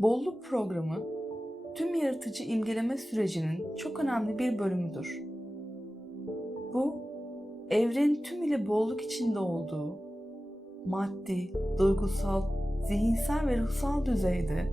Bolluk programı tüm yaratıcı imgeleme sürecinin çok önemli bir bölümüdür. Bu, evrenin tümüyle bolluk içinde olduğu, maddi, duygusal, zihinsel ve ruhsal düzeyde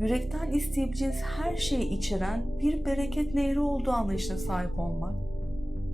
yürekten isteyebileceğiniz her şeyi içeren bir bereket nehri olduğu anlayışına sahip olmak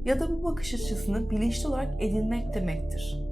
ya da bu bakış açısını bilinçli olarak edinmek demektir.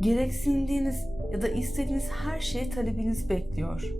Gereksindiğiniz ya da istediğiniz her şeye talebiniz bekliyor.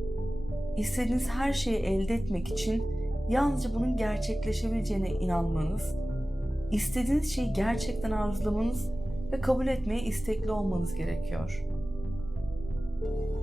İstediğiniz her şeyi elde etmek için yalnızca bunun gerçekleşebileceğine inanmanız, istediğiniz şeyi gerçekten arzulamanız ve kabul etmeye istekli olmanız gerekiyor.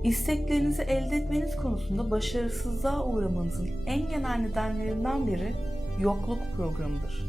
İsteklerinizi elde etmeniz konusunda başarısızlığa uğramanızın en genel nedenlerinden biri yokluk programıdır.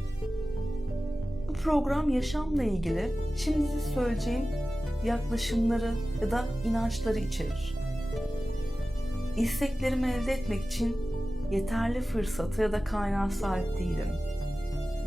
Bu program yaşamla ilgili şimdi size söyleyeceğim yaklaşımları ya da inançları içerir. İsteklerimi elde etmek için yeterli fırsatı ya da kaynağa sahip değilim.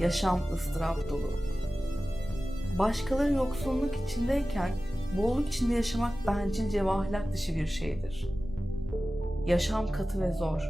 Yaşam ıstırap dolu. Başkaları yoksunluk içindeyken bolluk içinde yaşamak bencilce ve ahlak dışı bir şeydir. Yaşam katı ve zor.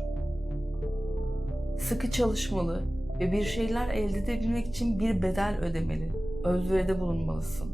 Sıkı çalışmalı ve bir şeyler elde edebilmek için bir bedel ödemeli, özveride bulunmalısın.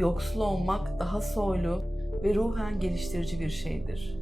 Yoksul olmak daha soylu ve ruhen geliştirici bir şeydir.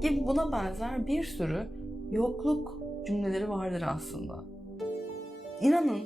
Gibi buna benzer bir sürü yokluk cümleleri vardır aslında. İnanın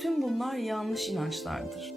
tüm bunlar yanlış inançlardır.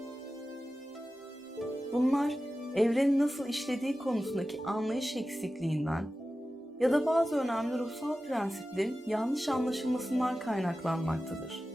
Bunlar evrenin nasıl işlediği konusundaki anlayış eksikliğinden ya da bazı önemli ruhsal prensiplerin yanlış anlaşılmasından kaynaklanmaktadır.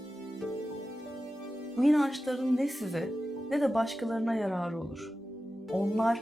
Bu inançların ne size ne de başkalarına yararı olur. Onlar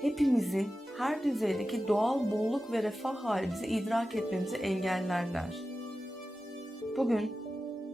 hepimizin her düzeydeki doğal bolluk ve refah halimizi idrak etmemizi engellerler. Bugün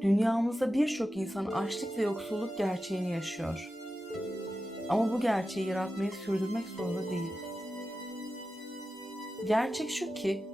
dünyamızda birçok insan açlık ve yoksulluk gerçeğini yaşıyor. Ama bu gerçeği yaratmayı sürdürmek zorunda değil. Gerçek şu ki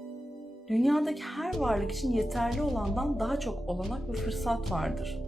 dünyadaki her varlık için yeterli olandan daha çok olanak ve fırsat vardır.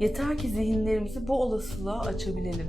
Yeter ki zihinlerimizi bu olasılığa açabilelim.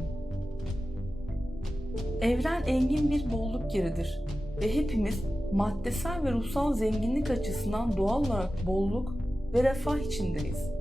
Evren engin bir bolluk yeridir ve hepimiz maddesel ve ruhsal zenginlik açısından doğal olarak bolluk ve refah içindeyiz.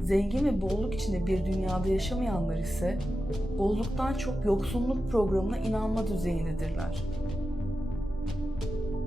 Zengin ve bolluk içinde bir dünyada yaşamayanlar ise bolluktan çok yoksunluk programına inanma düzeyindedirler.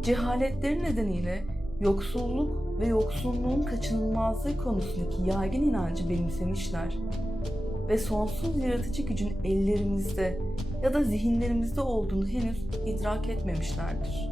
Cehaletleri nedeniyle yoksulluk ve yoksunluğun kaçınılmazlığı konusundaki yaygın inancı benimsemişler ve sonsuz yaratıcı gücün ellerimizde ya da zihinlerimizde olduğunu henüz idrak etmemişlerdir.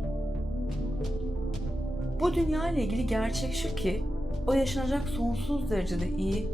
Bu dünya ile ilgili gerçek şu ki o yaşanacak sonsuz derecede iyi,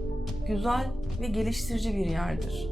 güzel ve geliştirici bir yerdir.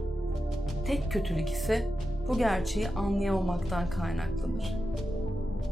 Tek kötülük ise bu gerçeği anlayamamaktan kaynaklanır.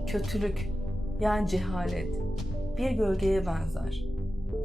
Kötülük yani cehalet bir gölgeye benzer.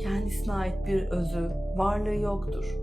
Kendisine ait bir özü, varlığı yoktur.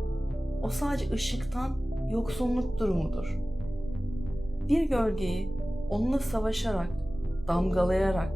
O sadece ışıktan yoksunluk durumudur. Bir gölgeyi onunla savaşarak, damgalayarak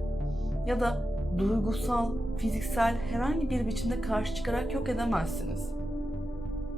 ya da duygusal, fiziksel herhangi bir biçimde karşı çıkarak yok edemezsiniz.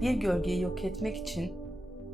Bir gölgeyi yok etmek için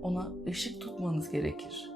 ona ışık tutmanız gerekir.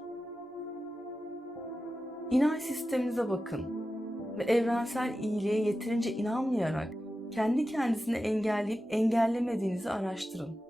İnanç sisteminize bakın ve evrensel iyiliğe yeterince inanmayarak kendi kendisini engelleyip engellemediğinizi araştırın.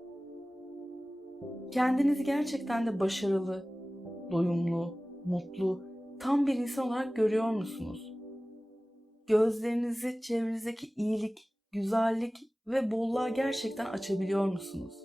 Kendinizi gerçekten de başarılı, doyumlu, mutlu, tam bir insan olarak görüyor musunuz? Gözlerinizi çevrenizdeki iyilik, güzellik ve bolluğa gerçekten açabiliyor musunuz?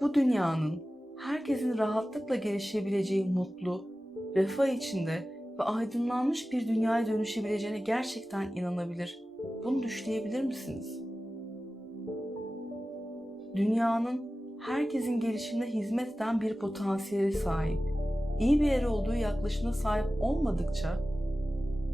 Bu dünyanın herkesin rahatlıkla gelişebileceği mutlu, refah içinde ve aydınlanmış bir dünyaya dönüşebileceğine gerçekten inanabilir, bunu düşleyebilir misiniz? Dünyanın herkesin gelişimine hizmet eden bir potansiyeli sahip, iyi bir yere olduğu yaklaşımına sahip olmadıkça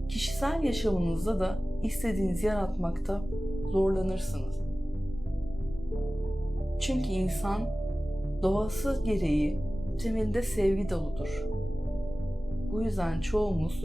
kişisel yaşamınızda da istediğinizi yaratmakta zorlanırsınız. Çünkü insan doğası gereği temelinde sevgi doludur. Bu yüzden çoğumuz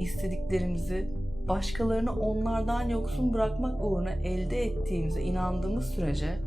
istediklerimizi başkalarını onlardan yoksun bırakmak uğruna elde ettiğimize inandığımız sürece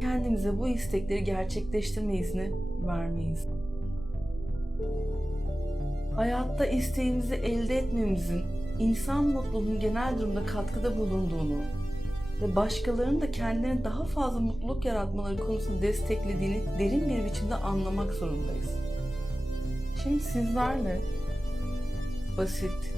kendimize bu istekleri gerçekleştirme izni vermeyiz. hayatta isteğimizi elde etmemizin insan mutluluğunun genel durumda katkıda bulunduğunu ve başkalarının da kendilerine daha fazla mutluluk yaratmaları konusunda desteklediğini derin bir biçimde anlamak zorundayız. Şimdi sizlerle basit,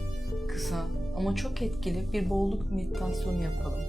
kısa ama çok etkili bir bolluk meditasyonu yapalım.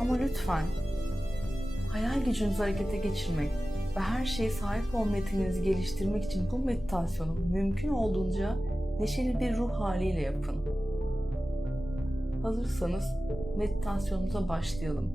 Ama lütfen hayal gücünüzü harekete geçirmek ve her şeye sahip olma yeteneğinizi geliştirmek için bu meditasyonu mümkün olduğunca neşeli bir ruh haliyle yapın. Hazırsanız meditasyonumuza başlayalım.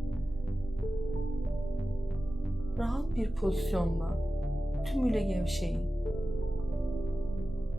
Rahat bir pozisyonla tümüyle gevşeyin.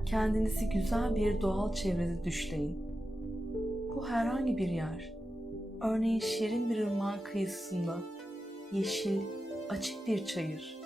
Kendinizi güzel bir doğal çevrede düşleyin. Bu herhangi bir yer. Örneğin şirin bir ırmağın kıyısında, yeşil, açık bir çayır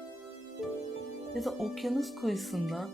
ya da okyanus kıyısında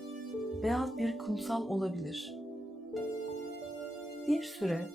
beyaz bir kumsal olabilir. Bir süre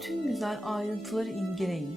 tüm güzel ayrıntıları imgeleyin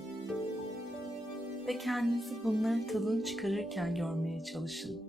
ve kendinizi bunların tadını çıkarırken görmeye çalışın.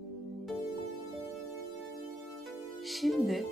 Şimdi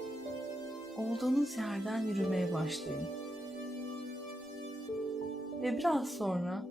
olduğunuz yerden yürümeye başlayın. Ve biraz sonra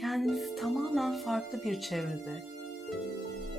kendinizi tamamen farklı bir çevrede,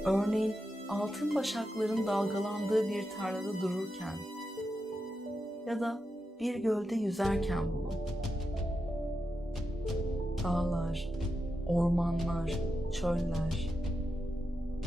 örneğin altın başakların dalgalandığı bir tarlada dururken ya da bir gölde yüzerken bulun. Dağlar, ormanlar, çöller.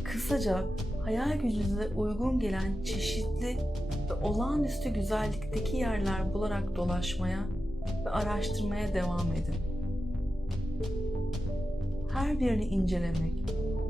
Kısaca hayal gücünüze uygun gelen çeşitli ve olağanüstü güzellikteki yerler bularak dolaşmaya ve araştırmaya devam edin. Her birini incelemek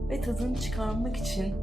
ve tadını çıkarmak için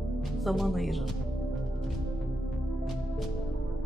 zaman ayırın.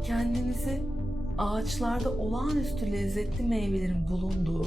Kendinizi ağaçlarda olağanüstü lezzetli meyvelerin bulunduğu,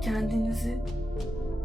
kendinizi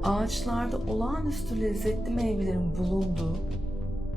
ağaçlarda olağanüstü lezzetli meyvelerin bulunduğu,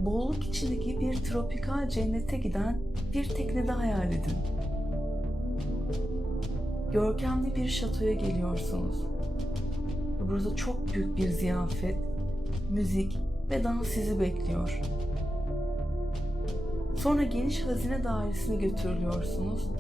bolluk içindeki bir tropikal cennete giden bir teknede hayal edin. Görkemli bir şatoya geliyorsunuz. Burada çok büyük bir ziyafet, müzik ve dans sizi bekliyor. Sonra geniş hazine dairesine götürülüyorsunuz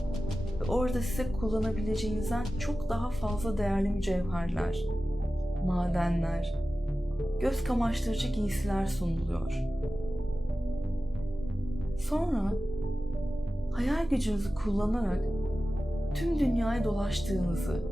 ve orada size kullanabileceğinizden çok daha fazla değerli mücevherler, madenler, göz kamaştırıcı giysiler sunuluyor. Sonra hayal gücünüzü kullanarak tüm dünyayı dolaştığınızı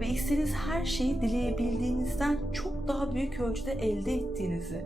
ve istediğiniz her şeyi dileyebildiğinizden çok daha büyük ölçüde elde ettiğinizi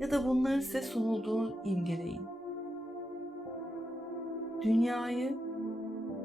ya da bunların size sunulduğunu imgeleyin. Dünyayı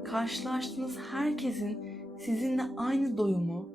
karşılaştığınız herkesin sizinle aynı doyumu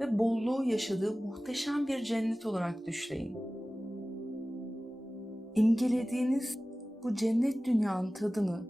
ve bolluğu yaşadığı muhteşem bir cennet olarak düşleyin. İmgelediğiniz bu cennet dünyanın tadını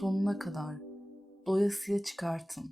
sonuna kadar doyasıya çıkartın.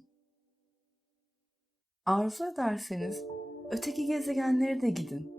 Arzu ederseniz öteki gezegenlere de gidin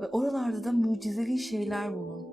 ve oralarda da mucizevi şeyler bulun.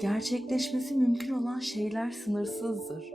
Gerçekleşmesi mümkün olan şeyler sınırsızdır.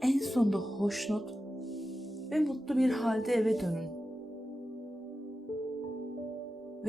En sonunda hoşnut ve mutlu bir halde eve dönün.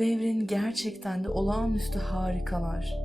Ve evrenin gerçekten de olağanüstü harikalar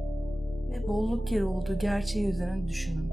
ve bolluk yeri olduğu gerçeği üzerine düşünün.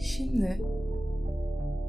Şimdi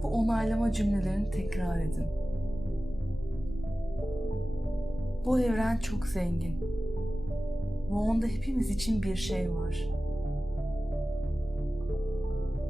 bu onaylama cümlelerini tekrar edin. Bu evren çok zengin ve onda hepimiz için bir şey var.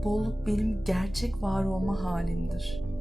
Bolluk benim gerçek var olma halimdir.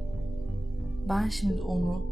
Ben şimdi onu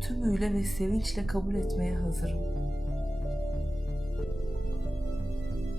tümüyle ve sevinçle kabul etmeye hazırım.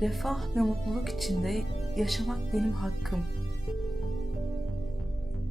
Refah ve mutluluk içinde yaşamak benim hakkım.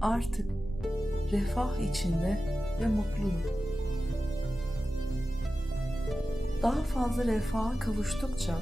Artık refah içinde ve mutluyum. Daha fazla refaha kavuştukça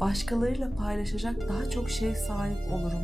başkalarıyla paylaşacak daha çok şeye sahip olurum.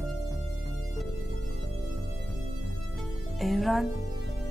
Evren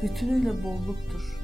bütünüyle bolluktur.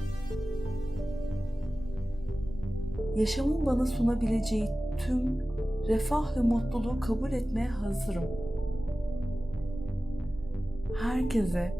Yaşamın bana sunabileceği tüm refah ve mutluluğu kabul etmeye hazırım. Herkese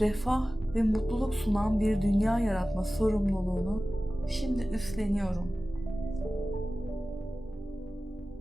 refah ve mutluluk sunan bir dünya yaratma sorumluluğunu şimdi üstleniyorum.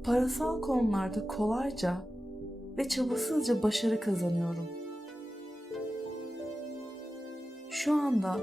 Parasal konularda kolayca ve çabasızca başarı kazanıyorum. Şu anda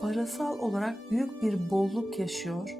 parasal olarak büyük bir bolluk yaşıyor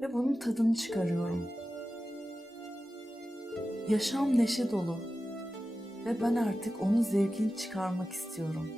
ve bunun tadını çıkarıyorum. Yaşam neşe dolu ve ben artık onun zevkini çıkarmak istiyorum.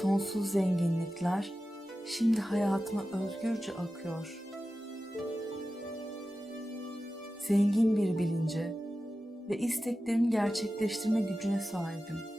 Sonsuz zenginlikler şimdi hayatıma özgürce akıyor. Zengin bir bilince ve isteklerimi gerçekleştirme gücüne sahibim.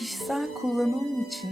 Kişisel kullanımım için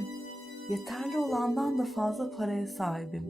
yeterli olandan da fazla paraya sahibim.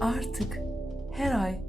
Artık her ay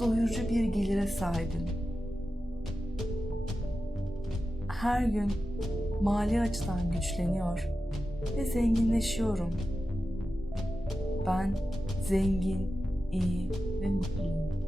doyurucu bir gelire sahibim. Her gün mali açıdan güçleniyor ve zenginleşiyorum. Ben zengin, iyi ve mutluyum.